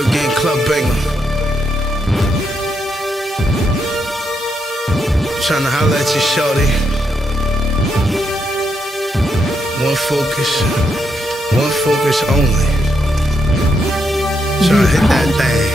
Third game club banger. Trying to holler at you, shorty. One focus, one focus only. Trying to hit that thing.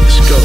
Let's go.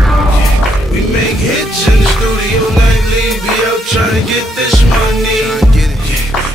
Uh. We make hits in the studio nightly. Be out trying to get this money.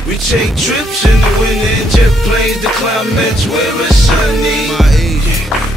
We take trips in the winter, jet planes, the climates where it's sunny.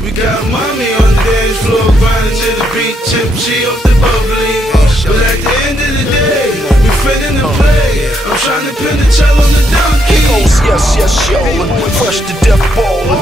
We got mommy on the dance floor, grinding to the beat, tipsy off the bubbly. But at the end of the day, we fit in the play. I'm trying to pin the tail on the donkey. Goes, yes, yes, y'all. Fresh to death ballin'.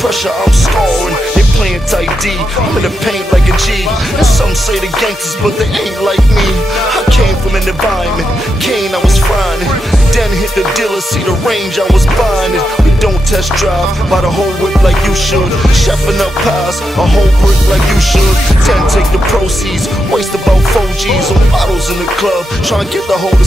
Pressure, I'm scoring. They playing tight D, I'm in the paint like a G. And some say the gangsters, but they ain't like me. I came from an environment, Kane, I was it. Then hit the dealer, see the range, I was buying. We don't test drive, buy the whole whip like you should. Chefing up pies, a whole brick like you should. Then take the proceeds, waste about 4 G's on bottles in the club, trying to get the whole of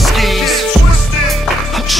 skis.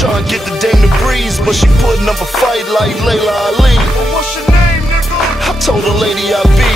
I'm trying to get the dame to breeze, but she putting up a fight like Laila Ali. What's your name, nigga? I told the lady I be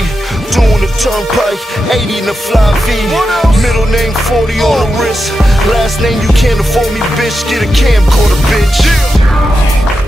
doing the turnpike, 80 in the fly V. Middle name 40 on the oh. wrist. Last name you can't afford me, bitch. Get a camcorder, bitch.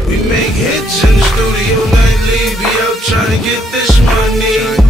We make hits in the studio nightly. Be out trying to get this money.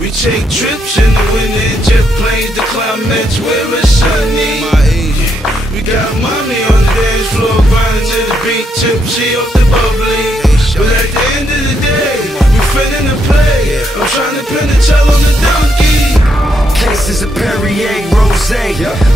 We take trips in the winter, jet planes, the climates where it's sunny. We got money on the dance floor, grinding to the beat, tipsy off the bubbly. But at the end of the day, we fit in the play. I'm trying to pin the tail on the donkey. Cases of Perrier, Rose,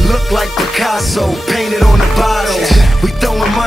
look like Picasso, painted on the bottle. We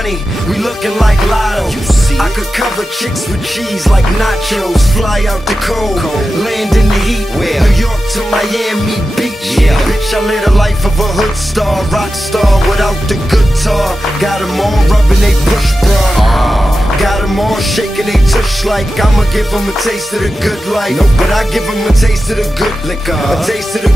money, we looking like Lotto. I could cover chicks with cheese like nachos, fly out the cold, land in the heat. Where? New York to Miami Beach. Bitch, I live the life of a hood star, rock star without the guitar. Got them all rubbing they push bra. Got them all shaking they tush like I'ma give them a taste of the good life. But I give them a taste of the good liquor, a taste of the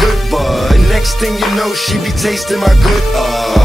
good bud. And Next thing you know, she be tasting my good uh.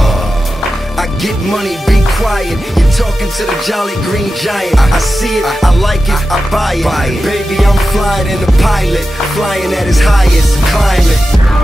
I get money, be quiet. You're talking to the Jolly Green Giant. I see it, I like it, I buy it. Baby, I'm flying in the pilot, flying at his highest, climbing.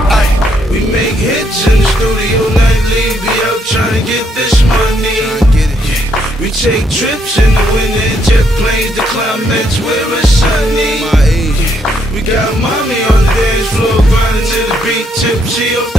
Ay, we make hits in the studio nightly. Be out trying to get this money. We take trips in the winter, jet planes, the climates where it's sunny. We got mommy on the dance floor, grinding to the beat, tipsy off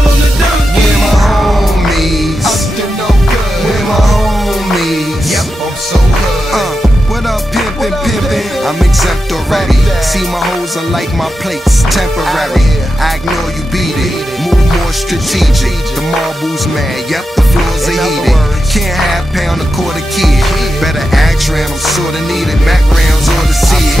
my homies? Yep, I'm so good. Uh, what up, pimpin', pimpin'? I'm exempt already. See my hoes are like my plates, temporary. I ignore you, beat it. Move more strategic. The marbles mad, yep, the floors are heated. Can't have pound a quarter kid. Better ask round, I'm sorta needed. Mac rounds or the seed.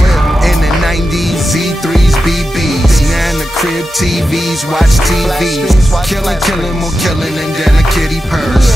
In the 90s, Z3s, BBs. Now in the crib, TVs, watch TVs. Killing, killing, more killing, and then a kitty purse.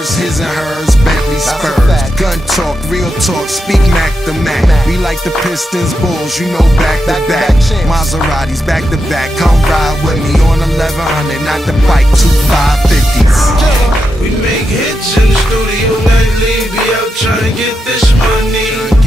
Fuck furs, his and hers, Bentley Spurs. Gun talk, real talk, speak Mac the Mac. We like the Pistons, Bulls, you know back to back. Maseratis back to back, come ride with me on 1100, not the bike, two 550s. We make hits in the studio nightly. Be out trying to get this money.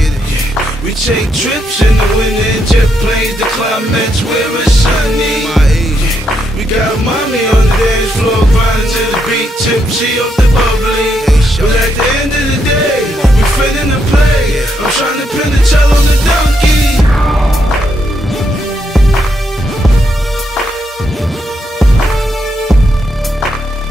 We take trips in the winter, jet planes, the climates where it's sunny.